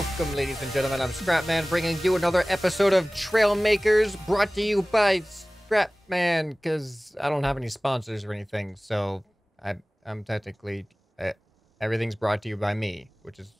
Welcome, ladies and gentlemen. I'm Scrapman, bringing you another episode of Trailmakers, brought to you by Scrapman, because I don't have any sponsors or anything, so I, I'm technically uh, everything's brought to you by me, which is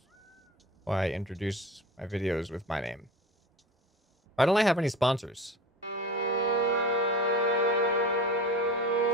why I introduce my videos with my name. Why don't I have any sponsors?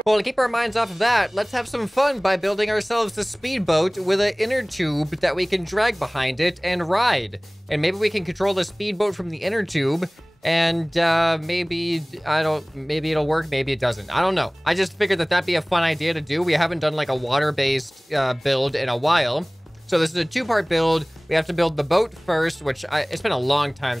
Well, to keep our minds off of that, let's have some fun by building ourselves a speedboat with an inner tube that we can drag behind it and ride. And maybe we can control the speedboat from the inner tube and uh, maybe, I don't, maybe it'll work, maybe it doesn't. I don't know. I just figured that that'd be a fun idea to do. We haven't done like a water-based uh, build in a while. So this is a two-part build. We have to build the boat first, which I, it's been a long time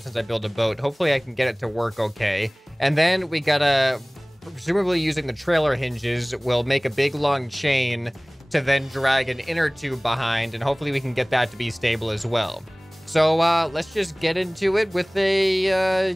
since I built a boat. Hopefully I can get it to work okay. And then we gotta presumably using the trailer hinges, will make a big long chain to then drag an inner tube behind, and hopefully we can get that to be stable as well. So uh, let's just get into it with a, uh,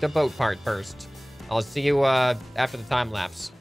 the boat part first. I'll see you uh, after the time lapse.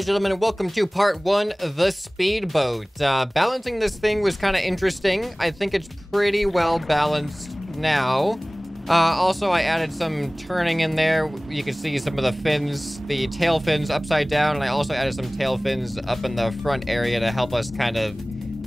Right, ladies and gentlemen, welcome to part one, the speedboat. Uh, balancing this thing was kind of interesting. I think it's pretty well balanced now. Uh, also, I added some turning in there. You can see some of the fins, the tail fins upside down, and I also added some tail fins up in the front area to help us kind of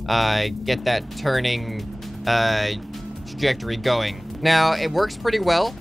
uh, get that turning uh, trajectory going. Now, it works pretty well.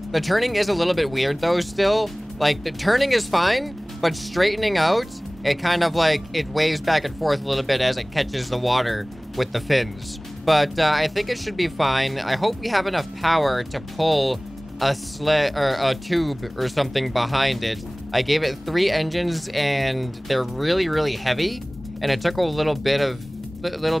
The turning is a little bit weird, though, still. Like, the turning is fine, but straightening out, it kind of like, it waves back and forth a little bit as it catches the water with the fins. But uh, I think it should be fine. I hope we have enough power to pull a sled or a tube or something behind it. I gave it three engines and they're really, really heavy. And it took a little bit of a little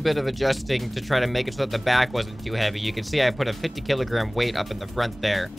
bit of adjusting to try to make it so that the back wasn't too heavy. You can see I put a 50 kilogram weight up in the front there.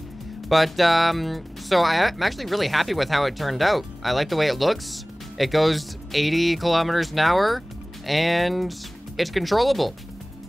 But, um, so I, am actually really happy with how it turned out. I like the way it looks. It goes 80 kilometers an hour, and it's controllable.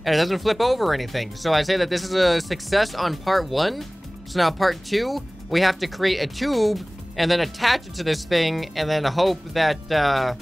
And it doesn't flip over or anything. So I say that this is a success on part one. So now part two, we have to create a tube and then attach it to this thing and then hope that, uh,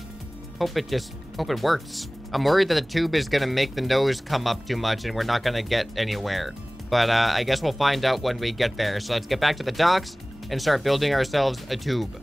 hope it just, hope it works. I'm worried that the tube is going to make the nose come up too much and we're not going to get anywhere. But uh, I guess we'll find out when we get there. So let's get back to the docks and start building ourselves a tube.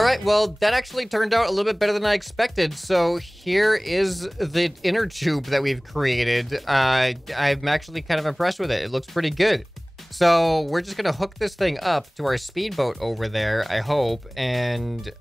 All right, well, that actually turned out a little bit better than I expected. So here is the inner tube that we've created. Uh, I'm actually kind of impressed with it. It looks pretty good. So we're just going to hook this thing up to our speedboat over there, I hope. And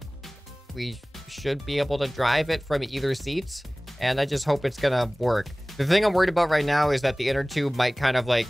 we should be able to drive it from either seats. And I just hope it's going to work. The thing I'm worried about right now is that the inner tube might kind of like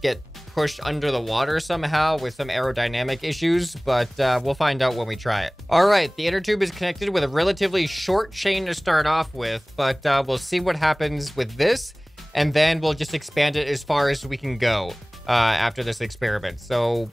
get pushed under the water somehow with some aerodynamic issues, but uh, we'll find out when we try it. All right, the inner tube is connected with a relatively short chain to start off with, but uh, we'll see what happens with this, and then we'll just expand it as far as we can go uh, after this experiment. So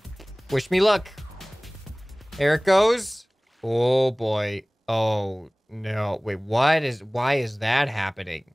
wish me luck. Here it goes. Oh boy. Oh no. Wait, what is, why is that happening?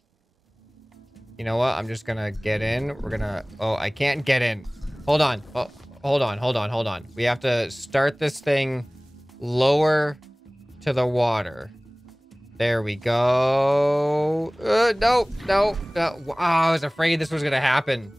You know what? I'm just gonna get in. We're gonna... Oh, I can't get in. Hold on. Oh, hold on, hold on, hold on. We have to start this thing lower to the water. There we go. Uh, no, no, no. Oh, I was afraid this was gonna happen.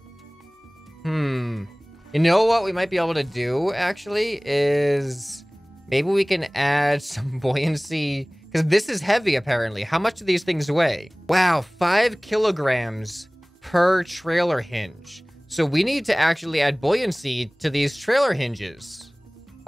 Hmm. You know what we might be able to do, actually, is... Maybe we can add some buoyancy because this is heavy, apparently. How much do these things weigh? Wow, five kilograms per trailer hinge. So we need to actually add buoyancy to these trailer hinges.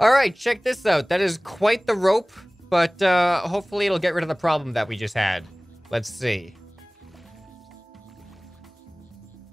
All right, check this out. That is quite the rope, but uh, hopefully it'll get rid of the problem that we just had. Let's see.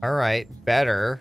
All right, better.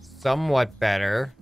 Somewhat better.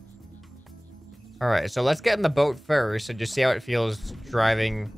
All right, so let's get in the boat first and just see how it feels driving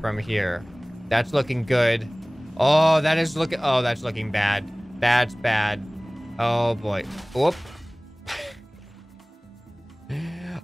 from here. That's looking good. Oh, that is looking... Oh, that's looking bad. That's bad. Oh, boy. Whoop.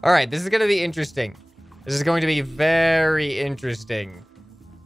all right, this is going to be interesting. This is going to be very interesting.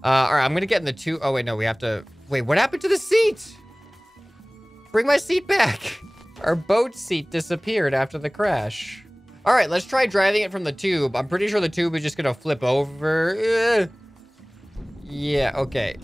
Uh, all right, I'm going to get in the two... Oh, wait, no, we have to... Wait, what happened to the seat? Bring my seat back. Our boat seat disappeared after the crash. All right, let's try driving it from the tube. I'm pretty sure the tube is just going to flip over. Ugh. Yeah, okay.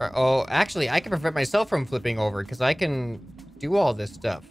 Uh, oh, actually, I can prevent myself from flipping over because I can do all this stuff.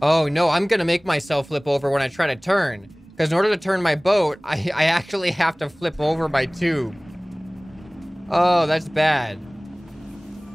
Oh, no, I'm going to make myself flip over when I try to turn. Because in order to turn my boat, I, I actually have to flip over my tube. Oh, that's bad.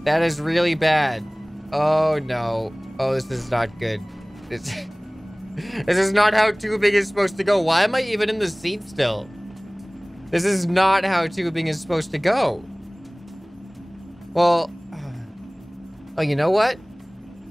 That is really bad. Oh, no. Oh, this is not good. This, this is not how tubing is supposed to go. Why am I even in the seat still? This is not how tubing is supposed to go. Well, oh, you know what?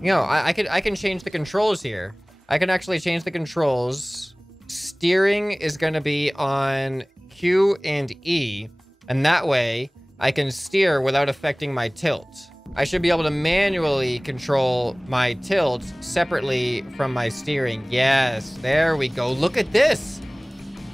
You know, I, I, can I can change the controls here. I can actually change the controls. Steering is going to be on Q and E, and that way I can steer without affecting my tilt. I should be able to manually control my tilt separately from my steering. Yes, there we go. Look at this.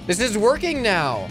This is working now.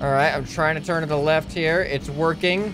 All right, I'm trying to turn to the left here. It's working.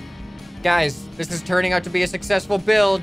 Guys, this is turning out to be a successful build.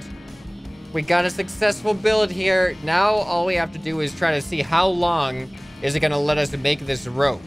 We got a successful build here. Now all we have to do is try to see how long is it going to let us make this rope.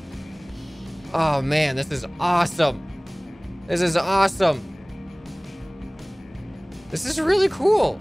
Oh man, this is awesome. This is awesome. This is really cool.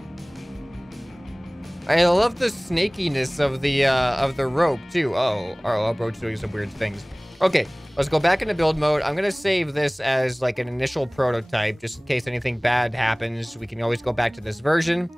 I love the snakiness of the uh, of the rope too. Oh, our rope's doing some weird things. Okay, Let's go back into build mode. I'm going to save this as like an initial prototype, just in case anything bad happens. We can always go back to this version.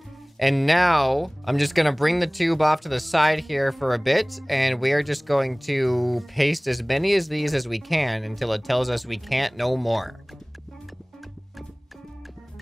And now I'm just going to bring the tube off to the side here for a bit. And we are just going to paste as many of these as we can until it tells us we can't no more.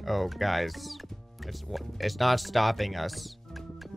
Oh, guys. It's, it's not stopping us.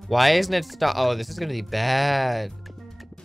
Why isn't it stop? Oh, this is going to be bad.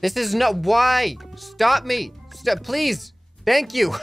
This is not- Why? Stop me! Stop, please! Thank you!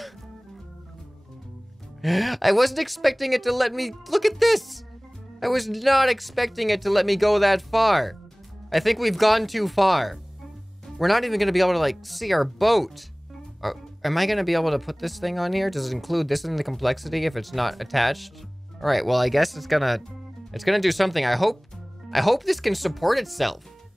I wasn't expecting it to let me- Look at this! I was not expecting it to let me go that far. I think we've gone too far. We're not even gonna be able to, like, see our boat. Am I gonna be able to put this thing on here? Does it include this in the complexity if it's not attached? All right, well, I guess it's gonna... It's gonna do something. I hope... I hope this can support itself.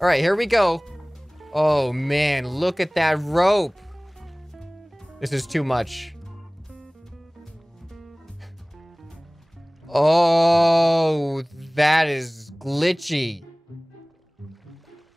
All right, here we go. Oh, man. Look at that rope. This is too much. Oh, that is glitchy.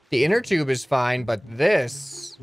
The inner tube is fine, but this...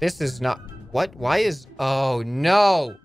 This is not... What? Why is... Oh, no.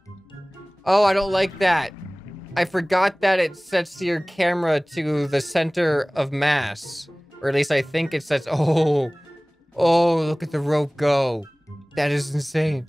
Oh, I don't like that. I forgot that it sets your camera to the center of mass. Or at least I think it sets... Oh. Oh, look at the rope go. That is insane.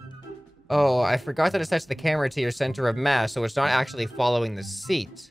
Oh, I forgot that it sets the camera to your center of mass, so it's not actually following the seat.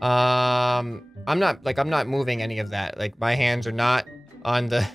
Um, I'm not, like, I'm not moving any of that. Like, my hands are not on the,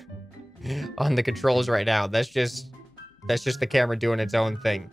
on the controls right now. That's just, that's just the camera doing its own thing.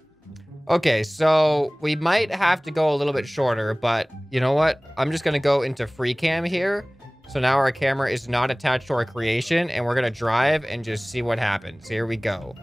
Okay, so we might have to go a little bit shorter, but you know what? I'm just gonna go into free cam here. So now our camera is not attached to our creation, and we're gonna drive and just see what happens. Here we go.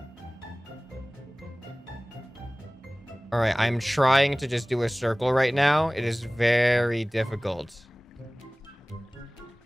All right, I'm trying to just do a circle right now. It is very difficult.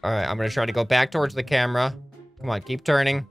All right, I'm gonna try to go back towards the camera. Come on, keep turning.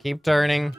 Keep turning.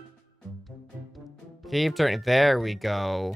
Keep turning. There we go.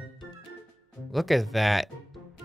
Look at that.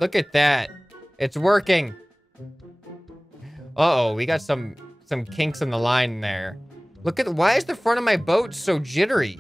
Look at that. It's working. Uh oh we got some some kinks in the line there. Look at, why is the front of my boat so jittery?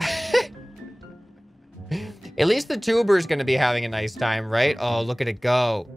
At least the tuber is going to be having a nice time, right? Oh, look at it go.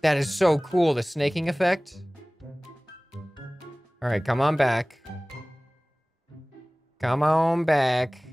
That is so cool, the snaking effect. All right, come on back. Come on back.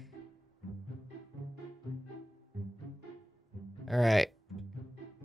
All right.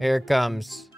Here it comes.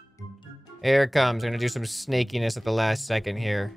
Here it comes. I'm gonna do some snakiness at the last second here.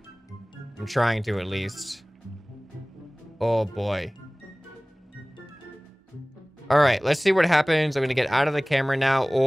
I'm trying to at least. Oh boy. All right, let's see what happens. I'm gonna get out of the camera now. Oh.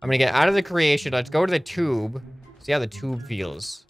I'm gonna get out of the creation. Let's go to the tube. See how the tube feels.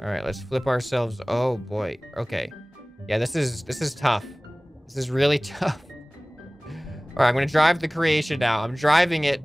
All right, let's flip ourselves. Oh boy. Okay. Yeah, this is this is tough. This is really tough. All right, I'm gonna drive the creation now. I'm driving it.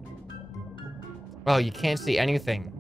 Oh, you can't see anything.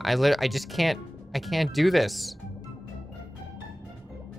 I lit I just can't. I can't do this.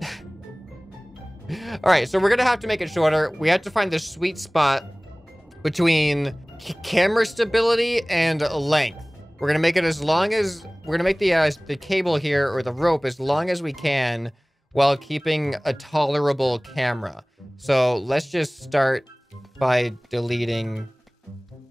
All right, so we're gonna have to make it shorter. We have to find the sweet spot between camera stability and length. We're gonna make it as long as we're gonna make the uh, the cable here or the rope as long as we can while keeping a tolerable camera. So let's just start by deleting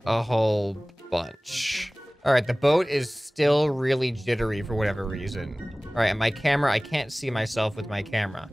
a whole bunch. All right, the boat is still really jittery for whatever reason. All right, and my camera, I can't see myself with my camera.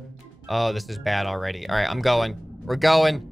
Oh, this is bad already. All right, I'm going. We're going.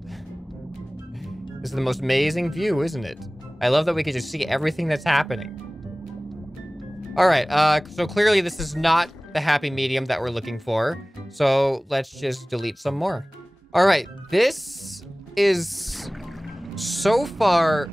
This is the most amazing view, isn't it? I love that we can just see everything that's happening. All right, uh, so clearly this is not the happy medium that we're looking for. So let's just delete some more. All right, this is so far,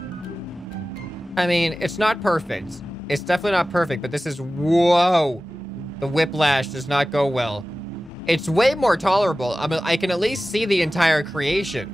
I mean, it's not perfect. It's definitely not perfect, but this is, whoa. The whiplash does not go well. It's way more tolerable. I mean, I can at least see the entire creation.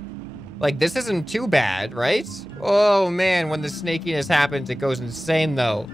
Like, this isn't too bad, right? Oh, man, when the snakiness happens, it goes insane, though.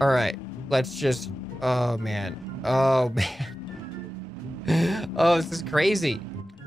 All right, let's just... Oh, man. Oh, man. oh, this is crazy.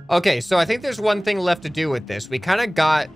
Okay, so I think there's one thing left to do with this. We kind of got...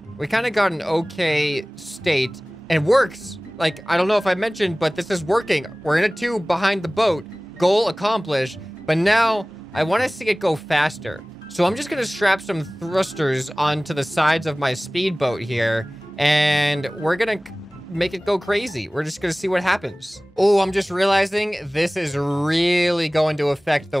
We kind of got an okay state. And works. Like, I don't know if I mentioned, but this is working. We're in a tube behind the boat. Goal accomplished. But now, I want to see it go faster. So I'm just going to strap some thrusters onto the sides of my speedboat here. And we're going to make it go crazy. We're just going to see what happens. Oh, I'm just realizing this is really going to affect the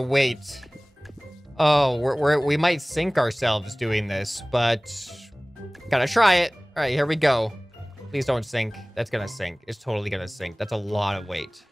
weight. Oh, we're, we're, we might sink ourselves doing this, but gotta try it. All right, here we go. Please don't sink. That's gonna sink. It's totally gonna sink. That's a lot of weight.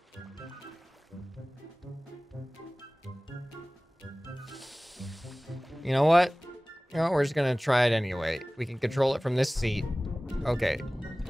You know what? You know? We're just gonna try it anyway. We can control it from this seat. Okay.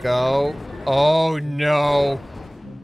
Go. Oh, no.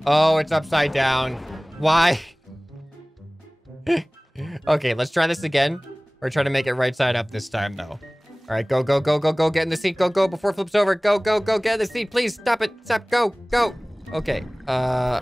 Oh, it's upside down. Why? Okay, let's try this again. We're trying to make it right side up this time, though. All right, go, go, go, go, go. Get in the seat. Go, go, before it flips over. Go, go, go. Get in the seat, please. Stop it. Stop. Go, go. Okay. Uh,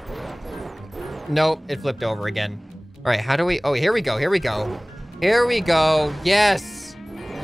nope. It flipped over again. All right, how do we... Oh, here we go. Here we go. Here we go. Yes.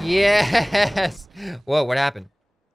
Yes. Whoa, what happened?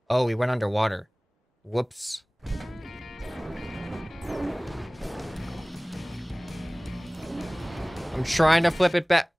Oh, we went underwater. Whoops. I'm trying to flip it back.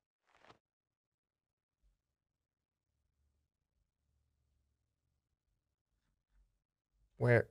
Where?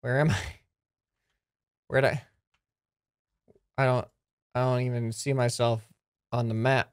Where am I? Where'd I? I don't, I don't even see myself on the map.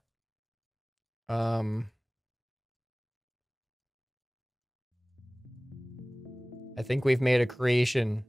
Um, I think we've made a creation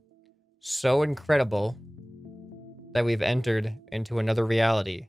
so incredible that we've entered into another reality,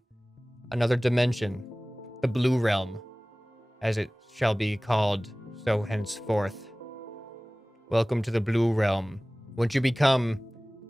another dimension, the Blue Realm, as it shall be called so henceforth. Welcome to the Blue Realm. Once you become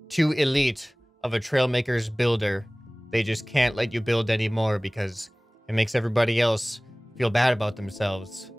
too elite of a Trailmaker's builder, they just can't let you build anymore because it makes everybody else feel bad about themselves.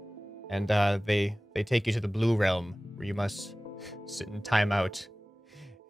And uh, they they take you to the Blue Realm, where you must sit in timeout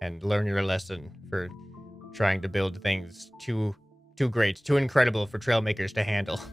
and learn your lesson for trying to build things too too great, too incredible for Trailmakers to handle.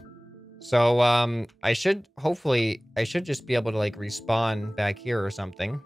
So um, I should hopefully I should just be able to like respawn back here or something.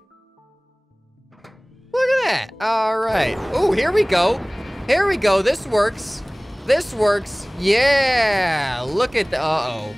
Look at that. All right. Oh, here we go. Here we go. This works. This works. Yeah. Look at the. Uh oh.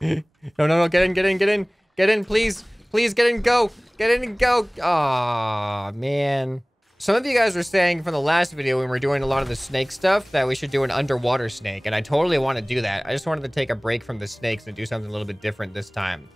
no, no, no. Get in, get in, get in. Get in, please. Please get in, go. Get in and go. Aw, man. Some of you guys were saying from the last video when we were doing a lot of the snake stuff that we should do an underwater snake, and I totally want to do that. I just wanted to take a break from the snakes and do something a little bit different this time.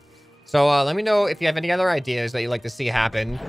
So uh, let me know if you have any other ideas that you'd like to see happen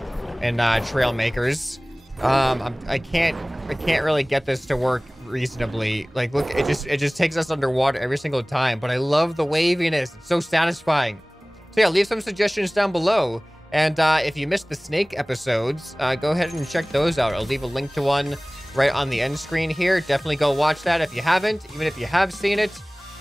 in uh, Trail Makers. Um, I'm, I can't, I can't really get this to work reasonably. Like, look, it just, it just takes us underwater every single time. But I love the waviness. It's so satisfying. So yeah, leave some suggestions down below. And uh, if you missed the snake episodes, uh, go ahead and check those out. I'll leave a link to one right on the end screen here. Definitely go watch that if you haven't. Even if you have seen it,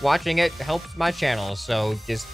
watching it helps my channel. So just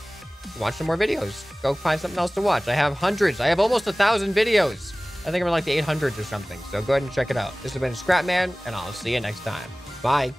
watch some more videos. Go find something else to watch. I have hundreds. I have almost a thousand videos. I think I'm in like the 800s or something. So go ahead and check it out. This has been Scrapman, and I'll see you next time. Bye.